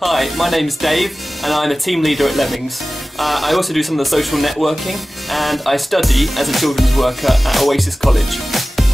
Hi, my name's Dave and I'm a team leader at Lemmings. Uh, I also do some of the social networking and I study as a children's worker at Oasis College.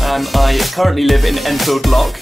Um, I currently live in Enfield Lock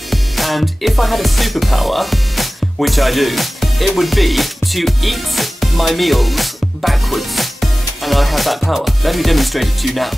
and if I had a superpower, which I do, it would be to eat my meals backwards and I have that power. Let me demonstrate it to you now.